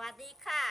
วัสดีค่ะ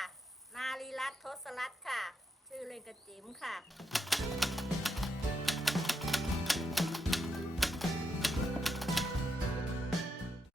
นารีรัตน์ทศรัตน์ค่ะ ชื่อเล่นกระจิ๋มค่ะ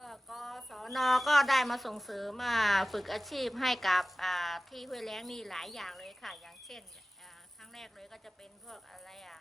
ก็กศนก็ได้มาส่งเสริมอ่าฝึกอาชีพให้กับอ่าที่ห้วยแล้งนี่หลายอย่างเลยค่ะ อย่างเช่นอ่าครั้งแรกเลยก็จะเป็นพวกอะไรอะ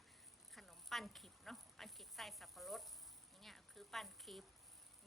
ขนมปั้นขิบเนาะปั้นขิบไส้สับปะรดอย่างเงี้ยคือปั้นขิบ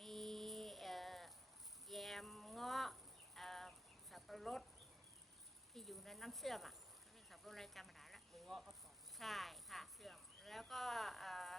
มีเอ่อแยมเงาะเอ่อสับปะรด ที่อยู่ในน้ำเชื่อมอะเขาเรียกสับปะรดอะไรจำไม่ได้ละมีเงาะกระป๋องใช่ค่ะเชื่อม แล้วก็เอ่อ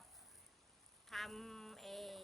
ทำเออ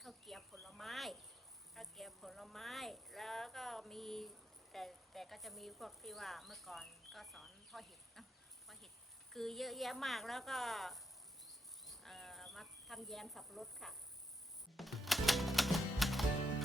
ข้าวเกรี๊ยวผลไม้ข้าวเกรี๊ยวผลไม้ แล้วก็มีแต่แต่ก็จะมีพวกที่ว่าเมื่อก่อนก็สอนพ่อเห็ดเนอะพ่อเห็ดคือเยอะแยะมากแล้วก็เอ่อมาทำแยมสับปะรดค่ะค่ะ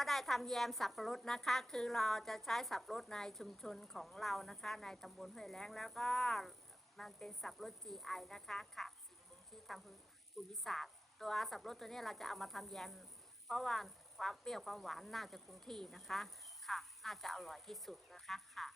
ก็ได้ทำแยมสับปะรดนะคะ คือเราจะใช้สับปะรดในชุมชนของเรานะคะ ในตำบลห้วยแล้งแล้วก็มันเป็นสับปะรด GI นะคะค่ะสิ่งบ่งชี้ทางภูมิศาสตร์ ตัวสับปะรดตัวนี้เราจะเอามาทำแยม เพราะว่าความเปรี้ยวความหวานน่าจะคงที่นะคะค่ะ น่าจะอร่อยที่สุดนะคะค่ะ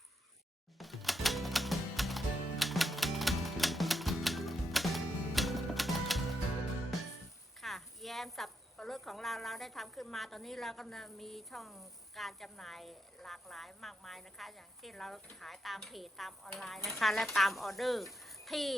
ค่ะแยมสับป รดของเราเราได้ทำขึ้นมาตอนนี้เราก็มีช่องการจำหน่ายหลากหลายมากมายนะคะ อย่างเช่นเราขายตามเพจตามออนไลน์นะคะ และตามออเดอร์ที่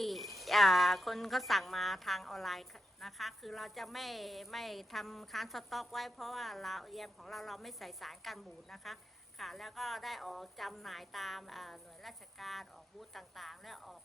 คนก็สั่งมาทางออนไลน์นะคะ คือเราจะไม่ไม่ทำค้างสต็อกไว้ เพราะว่าเราแยมของเราเราไม่ใส่สารกันบูดนะคะค่ะแล้วก็ได้ออกจำหน่ายตามหน่วยราชการออกบูธต่างๆ และออก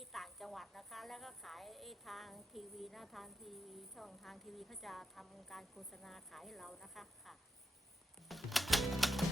ที่ต่างจังหวัดนะคะ แล้วก็ขายทางทีวีนะทางทีวีช่องทางทีวีเขาจะทำการโฆษณาขายให้เรานะคะค่ะ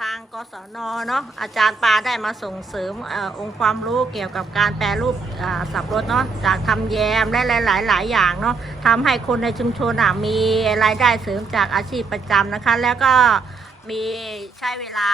ทางกศนเนาะอาจารย์ปาได้มาส่งเสริมอองค์ความรู้เกี่ยวกับการแปรรูปสับรดเนาะจากทำแยมและหลายๆหลายอย่างเนาะทำให้คนในชุมชนมีรายได้เสริมจากอาชีพประจำนะคะ แล้วก็มีใช้เวลา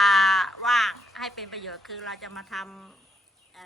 ว่างให้เป็นประโยชน์คือเราจะมาทำเ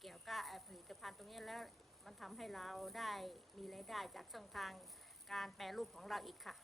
เกี่ยวกับผลิตภัณฑ์ตรงนี้แล้วมันทำให้เราได้มีรายได้จากช่องทางการแปรรูปของเราอีกค่ะ